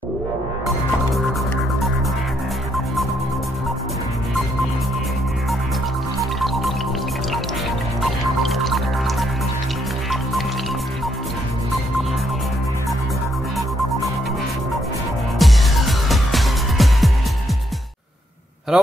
Hello,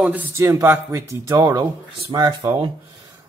and this is Jim back with the Doro smartphone,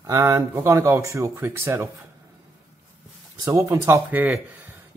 and we're going to go through a quick setup. So up on top here,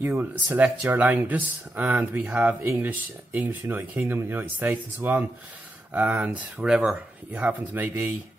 you'll select your languages, and we have English, English United Kingdom, United States, and so on, and wherever you happen to may be,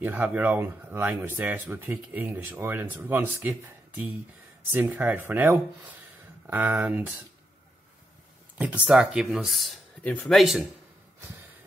you'll have your own language there. So we'll pick English Ireland. So we're going to skip the SIM card for now, and it'll start giving us information.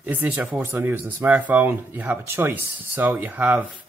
Is this your first time using a smartphone? You have a choice. So you have,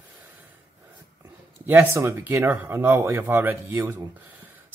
yes, I'm a beginner, or no, I have already used one.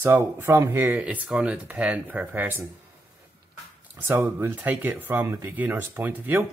So from here, it's going to depend per person. So we'll take it from a beginner's point of view.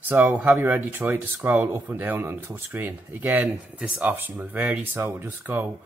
So have you already tried to scroll up and down on the touch screen? Again, this option will vary, so we'll just go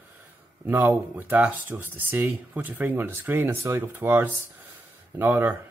no with that just to see. Put your finger on the screen and slide up towards in order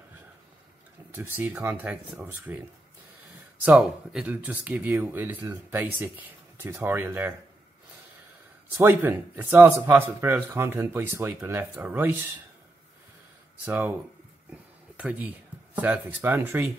to see the content of a screen. So it'll just give you a little basic tutorial there. Swiping, it's also possible to browse content by swiping left or right. So pretty self-explanatory.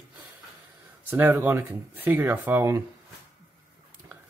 So now we're going to configure your phone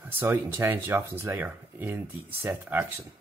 so you can change the options later in the set action.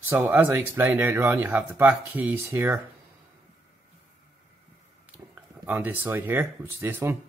So as I explained earlier on, you have the back keys here on this side here, which is this one.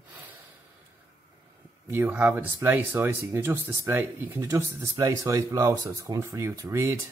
You have a display size, so you can adjust display. You can adjust the display size below, so it's coming for you to read.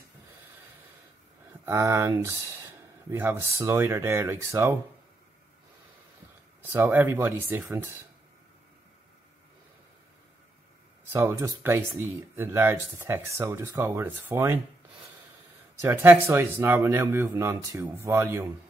And we have a slider there, like so. So everybody's different. So we'll just basically enlarge the text. So we'll just go where it's fine. So our text size is normal. Now moving on to volume.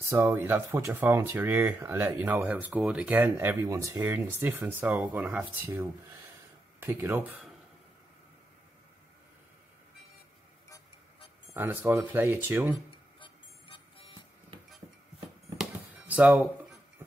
So you'd have to put your phone to your ear and let you know how it's good. Again, everyone's hearing is different, so we're going to have to pick it up. And it's going to play a tune. So,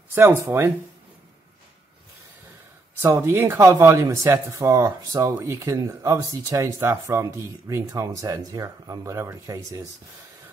sounds fine. So the in-call volume is set to 4, so you can obviously change that from the ringtone settings here, and whatever the case is.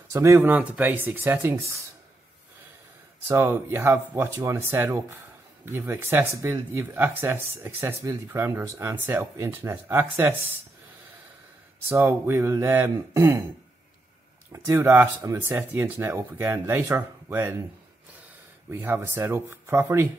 So moving on to basic settings. So you have what you want to set up. You have accessibility, you have access, accessibility parameters, and set up internet access. So we will um, do that, and we'll set the internet up again later when we have it set up properly.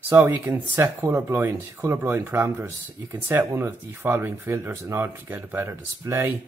So you can set color blind, color blind parameters. You can set one of the following filters in order to get a better display.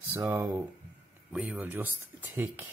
So we will just tick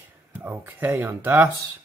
OK on that.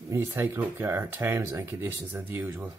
We need to take a look at our terms and conditions as usual.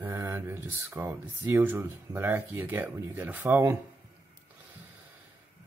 And we'll just scroll. It's the usual malarkey you get when you get a phone.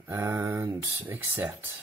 And accept.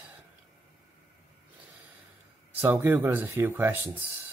So Google has a few questions.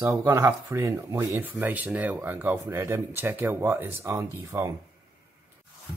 So we're going to have to put in my information now and go from there. Then we can check out what is on the phone.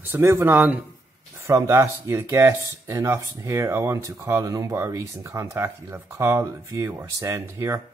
So moving on from that, you'll get an option here. I want to call a number or recent contact. You'll have call, view or send here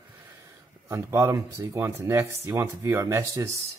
on the bottom. So you go on to next. You want to view our messages.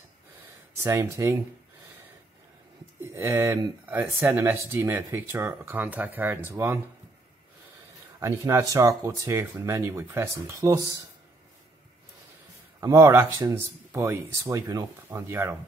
Same thing. Um, uh, send a message, email, picture, or contact card and so on. And you can add shortcuts here from the menu by pressing plus and more actions by swiping up on the arrow.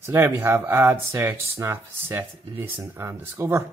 So there we have add, search, snap, set, listen and discover.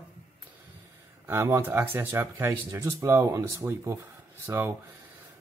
And want to access your applications, you're just below on the swipe up. So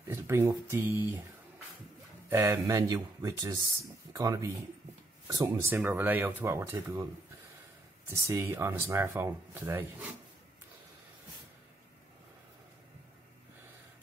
it'll bring up the uh, menu, which is going to be something similar of a layout to what we're typical to see on a smartphone today.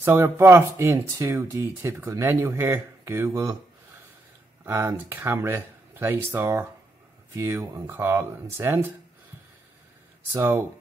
So we're brought into the typical menu here, Google and camera, Play Store, view and call and send. So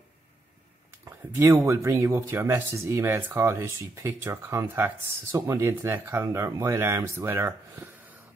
View will bring you up to your messages, emails, call history, picture, contacts, something on the internet, calendar, my alarms, the weather,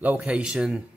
location,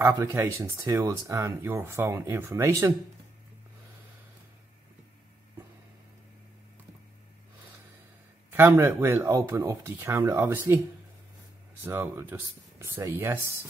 applications, tools, and your phone information. Camera will open up the camera obviously. So we'll just say yes.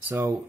So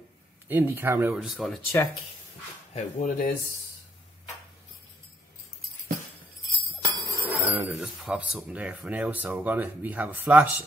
in the camera we're just going to check how good it is. And we'll just pop something there for now. So we're gonna we have a flash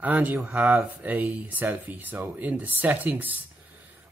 and you have a selfie. So in the settings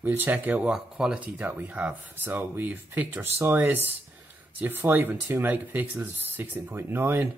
we'll check out what quality that we have. So we've picked our size. So you have 5 and 2 megapixels, 16.9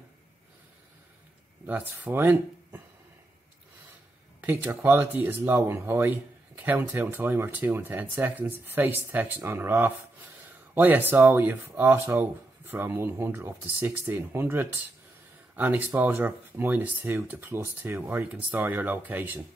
that's fine. Picture quality is low and high. Countdown timer 2 and 10 seconds. Face detection on or off. ISO you've auto from 100 up to 1600 and exposure minus 2 to plus 2 or you can store your location.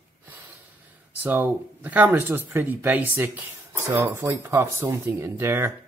So the camera is just pretty basic so if I pop something in there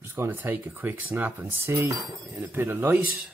I'm just going to take a quick snap and see in a bit of light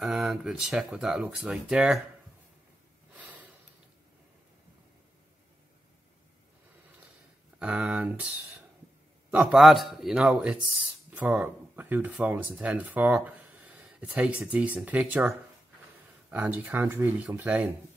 and we'll check what that looks like there. And not bad, you know, it's for who the phone is intended for. It takes a decent picture and you can't really complain.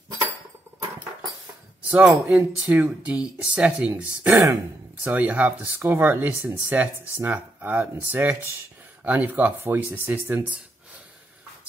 So into the settings. so you have discover, listen, set, snap, add and search. And you've got voice assistant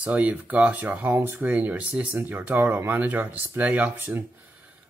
so you've got your home screen, your assistant, your Doro manager, display option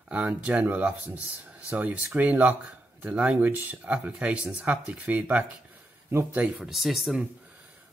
and general options. So you've screen lock, the language, applications, haptic feedback, an update for the system,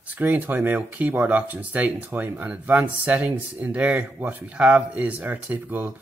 screen timeout, keyboard options, date and time and advanced settings. In there what we have is our typical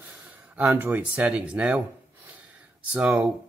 Android settings now. So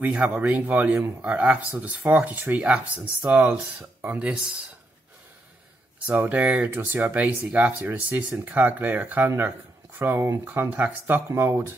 we have a ring volume, our apps, so there's 43 apps installed on this so there, just your basic apps, your assistant, calculator, calendar, Chrome, contacts, dock mode,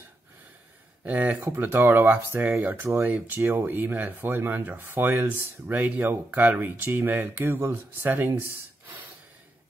a couple of Doro apps there, your Drive, Duo, email, file manager, files, radio, gallery, Gmail, Google, settings,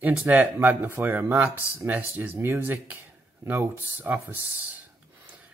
internet, magnifier, maps, messages, music, notes, office,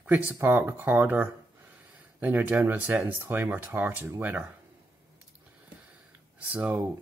quick support, recorder, then your general settings, timer, torch and weather. So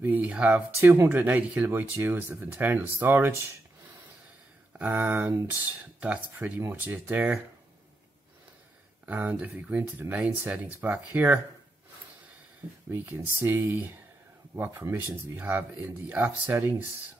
we have 280 kilobytes used of internal storage and that's pretty much it there. And if we go into the main settings back here we can see what permissions we have in the app settings.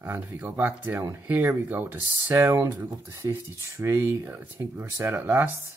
And if we go back down here we go to sound we go up to 53 I think we were set at last.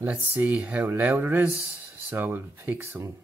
Let's see how loud it is. So we'll pick some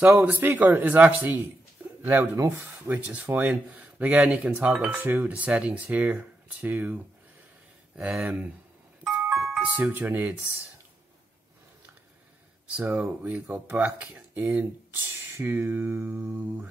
So the speaker is actually loud enough, which is fine. But again, you can toggle through the settings here to um, suit your needs. So we go back into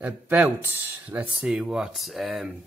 about, let's see what um,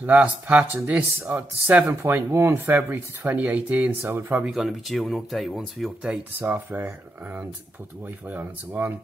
last patch on this, uh, 7.1 February to 2018, so we're probably going to be due an update once we update the software and put the Wi-Fi on and so on.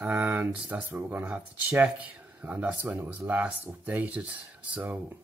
And that's what we're going to have to check, and that's when it was last updated, so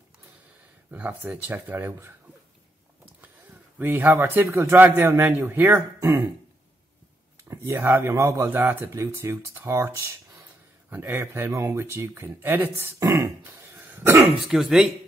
we'll have to check that out. We have our typical drag down menu here. you have your mobile data, Bluetooth, torch, and airplane mode, which you can edit. excuse me.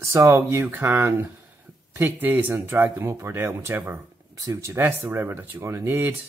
So you can pick these and drag them up or down, whichever suits you best or whatever that you're going to need.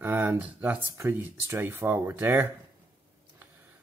And that's pretty straightforward there.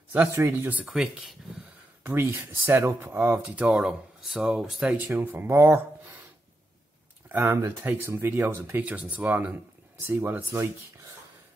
So that's really just a quick, brief setup of the Doro. So stay tuned for more. and we'll take some videos and pictures and so on and see what it's like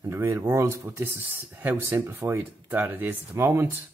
in the real world but this is how simplified that it is at the moment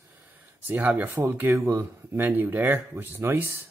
so you have your full Google menu there which is nice.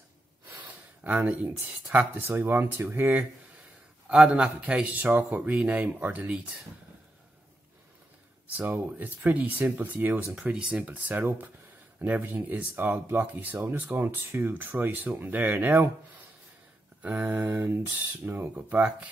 And you can tap this I want to here. Add an application shortcut rename or delete. So it's pretty simple to use and pretty simple to set up and everything is all blocky. So I'm just going to try something there now. And no go back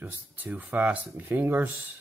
just too fast with my fingers.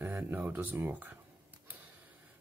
And no it doesn't work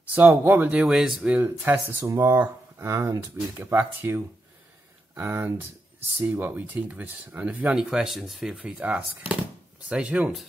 so what we'll do is we'll test it some more and we'll get back to you and see what we think of it. And if you have any questions feel free to ask. Stay tuned